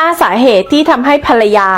5 สาเหตุที่ทำให้ภรรยา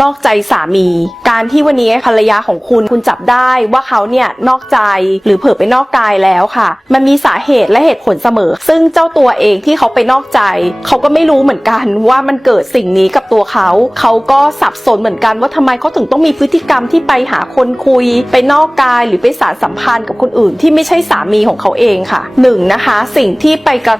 นอกใจสามี การที่วันนี้ภรรยาของคุณคุณจับได้ว่าเขาเนี่ยนอกใจหรือเผลอไปนอกกายแล้วค่ะ มันมีสาเหตุและเหตุผลเสมอ ซึ่งเจ้าตัวเองที่เขาไปนอกใจ เขาก็ไม่รู้เหมือนกันว่ามันเกิดสิ่งนี้กับตัวเขา เขาก็สับสนเหมือนกันว่าทำไมเขาถึงต้องมีพฤติกรรมที่ไปหาคนคุย ไปนอกกายหรือไปสารสัมพันธ์กับคนอื่น ที่ไม่ใช่สามีของเขาเองค่ะหนึ่งนะคะ สิ่งที่ไปกระ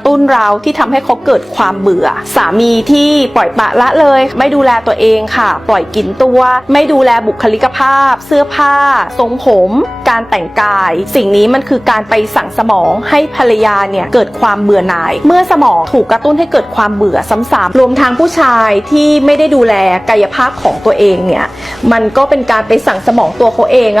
ตุ้นเราที่ทำให้เขาเกิดความเบื่อ สามีที่ปล่อยปละละเลย ไม่ดูแลตัวเองค่ะ ปล่อยกินตัว ไม่ดูแลบุคลิกภาพ เสื้อผ้า ทรงผม การแต่งกาย สิ่งนี้มันคือการไปสั่งสมองให้ภรรยาเนี่ยเกิดความเบื่อหน่าย เมื่อสมองถูกกระตุ้นให้เกิดความเบื่อซ้ำๆรวมทั้งผู้ชายที่ไม่ได้ดูแลกายภาพของตัวเองเนี่ยมันก็เป็นการไปสั่งสมองตัวเขาเองอ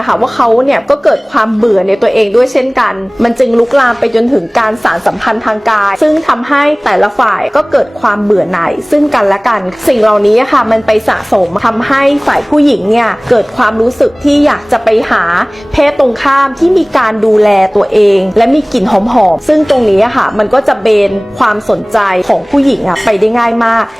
ะค่ะว่าเขาเนี่ยก็เกิดความเบื่อในตัวเองด้วยเช่นกัน มันจึงลุกลามไปจนถึงการสารสัมพันธ์ทางกาย ซึ่งทำให้แต่ละฝ่ายก็เกิดความเบื่อหน่ายซึ่งกันและกันสิ่งเหล่านี้ค่ะมันไปสะสมทำให้ฝ่ายผู้หญิงเนี่ยเกิดความรู้สึกที่อยากจะไปหาเพศตรงข้ามที่มีการดูแลตัวเอง และมีกลิ่นหอมๆซึ่งตรงนี้ค่ะ มันก็จะเบนความสนใจของผู้หญิงอะไปได้ง่ายมาก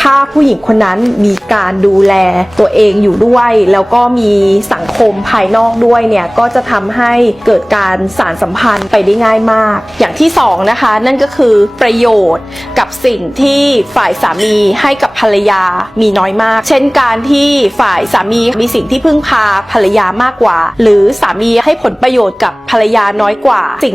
ถ้าผู้หญิงคนนั้นมีการดูแลตัวเองอยู่ด้วย แล้วก็มีสังคมภายนอกด้วยเนี่ยก็จะทำให้เกิดการสารสัมพันธ์ไปได้ง่ายมาก อย่างที่สองนะคะ นั่นก็คือประโยชน์กับสิ่งที่ฝ่ายสามีให้กับภรรยามีน้อยมาก เช่นการที่ฝ่ายสามีมีสิ่งที่พึ่งพาภรรยามากกว่า หรือสามีให้ผลประโยชน์กับภรรยาน้อยกว่า สิ่ง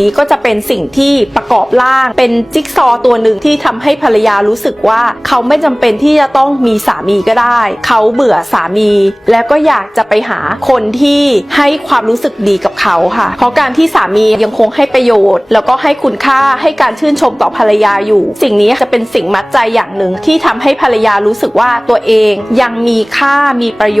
นี้ก็จะเป็นสิ่งที่ประกอบร่าง เป็นจิ๊กซอตัวหนึ่งที่ทำให้ภรรยารู้สึกว่า เขาไม่จำเป็นที่จะต้องมีสามีก็ได้ เขาเบื่อสามี แล้วก็อยากจะไปหาคนที่ให้ความรู้สึกดีกับเขาค่ะ เพราะการที่สามียังคงให้ประโยชน์ แล้วก็ให้คุณค่าให้การชื่นชมต่อภรรยาอยู่ สิ่งนี้จะเป็นสิ่งมัดใจอย่างหนึ่งที่ทำให้ภรรยารู้สึกว่าตัวเองยังมีค่ามีประโ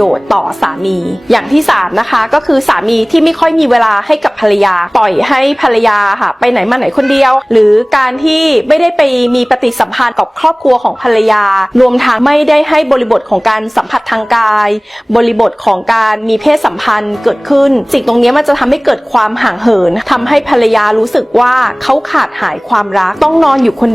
ยชน์ต่อสามี อย่างที่สามนะคะก็คือสามีที่ไม่ค่อยมีเวลาให้กับภรรยา ปล่อยให้ภรรยาค่ะไปไหนมาไหนคนเดียว หรือการที่ไม่ได้ไปมีปฏิสัมพันธ์กับครอบครัวของภรรยา รวมทั้งไม่ได้ให้บริบทของการสัมผัสทางกาย บริบทของการมีเพศสัมพันธ์เกิดขึ้น สิ่งตรงนี้มันจะทำให้เกิดความห่างเหินทำให้ภรรยารู้สึกว่าเขาขาดหายความรัก ต้องนอนอยู่คน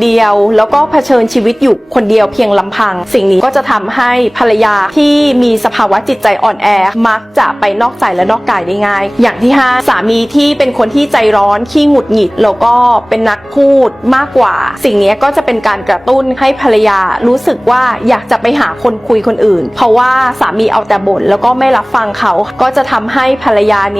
เดียว แล้วก็เผชิญชีวิตอยู่คนเดียวเพียงลำพังสิ่งนี้ก็จะทำให้ภรรยาที่มีสภาวะจิตใจอ่อนแอมักจะไปนอกใจและนอกกายได้ง่าย อย่างที่ห้าสามีที่เป็นคนที่ใจร้อนขี้หงุดหงิดแล้วก็เป็นนักพูดมากกว่า สิ่งนี้ก็จะเป็นการกระตุ้นให้ภรรยารู้สึกว่าอยากจะไปหาคนคุยคนอื่น เพราะว่าสามีเอาแต่บ่นแล้วก็ไม่รับฟังเขาก็จะทำให้ภรรยาเ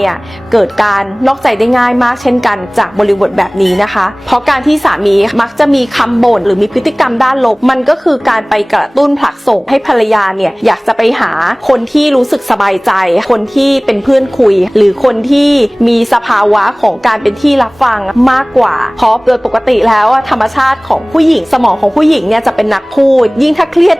นี่ยเกิดการนอกใจได้ง่ายมากเช่นกันจากบริบทแบบนี้นะคะ เพราะการที่สามีมักจะมีคำบ่นหรือมีพฤติกรรมด้านลบมันก็คือการไปกระตุ้นผลักส่งให้ภรรยาเนี่ยอยากจะไปหาคนที่รู้สึกสบายใจ คนที่เป็นเพื่อนคุย หรือคนที่มีสภาวะของการเป็นที่รับฟังมากกว่า เพราะโดยปกติแล้วธรรมชาติของผู้หญิงสมองของผู้หญิงเนี่ยจะเป็นนักพูด ยิ่งถ้าเครียด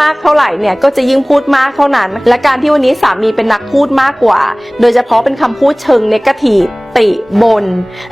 มากเท่าไหร่เนี่ยก็จะยิ่งพูดมากเท่านั้น และการที่วันนี้สามีเป็นนักพูดมากกว่า โดยเฉพาะเป็นคำพูดเชิงเนกาทีฟ ติบน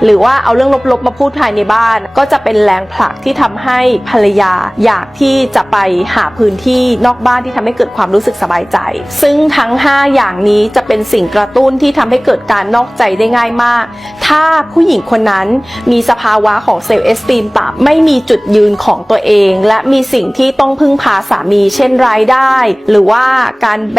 หรือว่าเอาเรื่องลบๆมาพูดภายในบ้าน ก็จะเป็นแรงผลักที่ทำให้ภรรยา อยากที่จะไปหาพื้นที่นอกบ้านที่ทำให้เกิดความรู้สึกสบายใจ ซึ่งทั้ง 5 อย่างนี้จะเป็นสิ่งกระตุ้นที่ทำให้เกิดการนอกใจได้ง่ายมาก ถ้าผู้หญิงคนนั้นมีสภาวะของเซลล์เอสตีมต่ำไม่มีจุดยืนของตัวเอง และมีสิ่งที่ต้องพึ่งพาสามี เช่นรายได้ หรือว่าการแ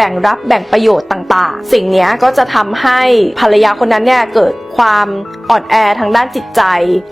บ่งรับแบ่งประโยชน์ต่างๆ สิ่งนี้ก็จะทำให้ภรรยาคนนั้นเนี่ยเกิดความอ่อนแอทางด้านจิตใจ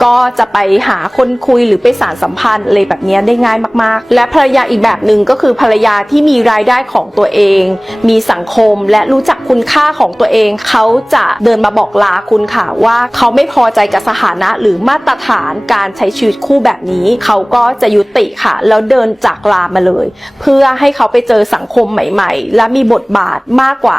ก็จะไปหาคนคุยหรือไปสารสัมพันธ์อะไรแบบนี้ได้ง่ายมากๆ และภรรยาอีกแบบหนึ่งก็คือภรรยาที่มีรายได้ของตัวเอง มีสังคมและรู้จักคุณค่าของตัวเอง เขาจะเดินมาบอกลาคุณค่ะว่าเขาไม่พอใจกับสถานะหรือมาตรฐานการใช้ชีวิตคู่แบบนี้ เขาก็จะยุติค่ะ แล้วเดินจากลามาเลย เพื่อให้เขาไปเจอสังคมใหม่ ๆ และมีบทบาทมากกว่า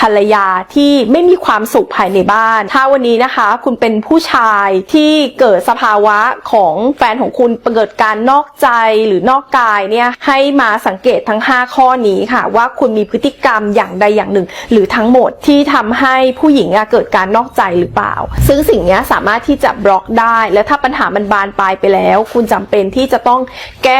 ภรรยาที่ไม่มีความสุขภายในบ้าน ถ้าวันนี้นะคะ คุณเป็นผู้ชายที่เกิดสภาวะของแฟนของคุณเกิดการนอกใจหรือนอกกายเนี่ยให้มาสังเกตทั้ง 5 ข้อนี้ค่ะ ว่าคุณมีพฤติกรรมอย่างใดอย่างหนึ่ง หรือทั้งหมดที่ทำให้ผู้หญิงอะเกิดการนอกใจหรือเปล่า ซึ่งสิ่งนี้สามารถที่จะบล็อกได้ และถ้าปัญหามันบานปลายไปแล้ว คุณจำเป็นที่จะต้องแก้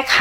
ไข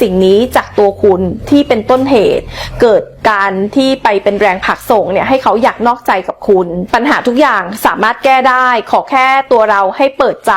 สิ่งนี้จากตัวคุณที่เป็นต้นเหตุ เกิดการที่ไปเป็นแรงผลักส่งเนี่ยให้เขาอยากนอกใจกับคุณ ปัญหาทุกอย่างสามารถแก้ได้ ขอแค่ตัวเราให้เปิดใจ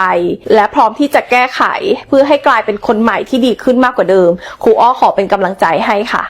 และพร้อมที่จะแก้ไข เพื่อให้กลายเป็นคนใหม่ที่ดีขึ้นมากกว่าเดิมครูอ้อขอเป็นกำลังใจให้ค่ะ